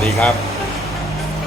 สดีครับ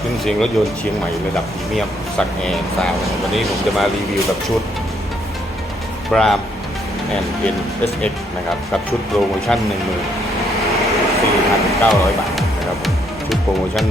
ขึ้นเสียงรถยนต์เชียงใหม่ระดับพรีเมียมสักแอนซาววันนี้ผมจะมารีวิวกับชุด b r a m and N SX นเอสเอ็นะครับกับชุดโปรโมชั่น14,900บาทนะครับชุดโปรโมชั่น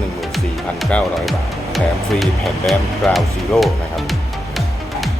14,900บาท แถมฟรีแผ่นแรมกราวซีโร่นะครับ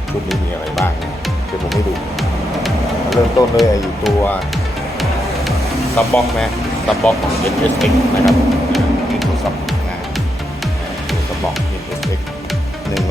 ชุดนี้มีอะไรบ้างเดี๋ยวผมให้ดู เริ่มต้นเลยอยู่ตัวซับบ็อกนะซับบ็อกของ NSX นะครับ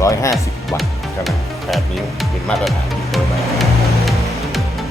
150 วัตต์ขนาด8นิ้วเป็นมาตรฐานที่เปิดไป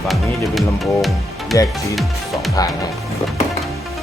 ฝั่งนี้จะเป็นลำโพงแยกชิ้น 2 ทางนะ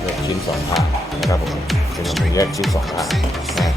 แยกชิ้น 2 ทางนะครับผมเป็นลำโพงแยกชิ้น 2 ทางนะ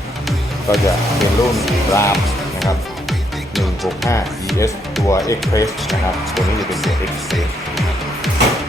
ก็จะเป็นรุ่นรามนะครับ 165 ES ตัว Express นะครับ ตัวนี้จะเป็นตัว Express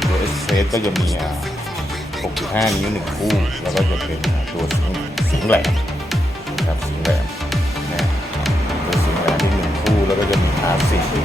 ตัว Express ก็จะมี6.5 นิ้ว1คู่ แล้วก็จะเป็นตัวสิงสิงแหลมนะครับสิงแหล สี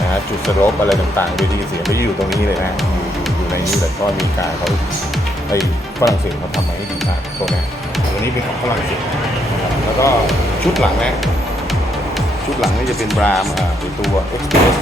นะฮะจุดสโลปอะไรต่างๆเวทีเสียงก็อยู่ตรงนี้เลยนะอยู่อยู่อยู่ในนี้แต่ก็มริการเขาไอ้ฝรั่งเศสเขาทำมาให้ดีมากตัวนี้ตัวนี้เป็นของฝรั่งเศสนะครับแล้วก็ชุดหลังนะชุดหลังนี่จะเป็นบรามอ่าเป็นตัว XPS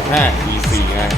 165 EC นะ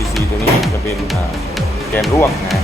EC ตัวนี้จะเป็นอ่าแกนร่วมนะ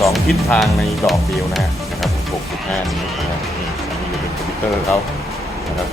สองทิศทางในดอกเดียวนะฮะนะครับ 6.5นิ้นะฮะอันนี้จะเป็นคอมพิวเตอร์เขานะครับ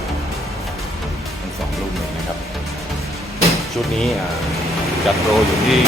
ชุดนี้จัดโปรอยู่ที่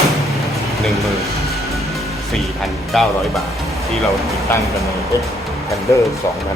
14,900 บาท ที่เราติดตั้งกันใน X Thunder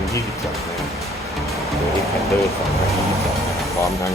2022นะครับโดยแคนเดอร์2022นะครับพร้อมทั้ง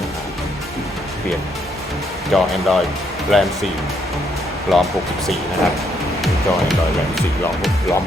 เปลี่ยนจอ Android RAM 4รอม 64 นะครับจอ Android RAM 4รอมรอม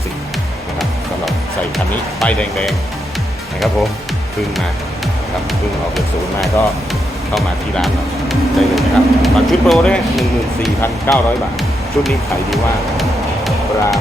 64 นะครับสำหรับใส่คันนี้ป้ายแดงๆ นะครับผมเพึ่งมาครับเพึ่งออกจากศูนย์มาก็ เข้ามาที่ร้านเราได้เลยนะครับบัตรชุดโปรด้วย14,900 บาท ชุดนี้ขายดีว่ากรา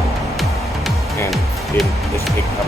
แอนด์เอ็นเอสเอ็กครับ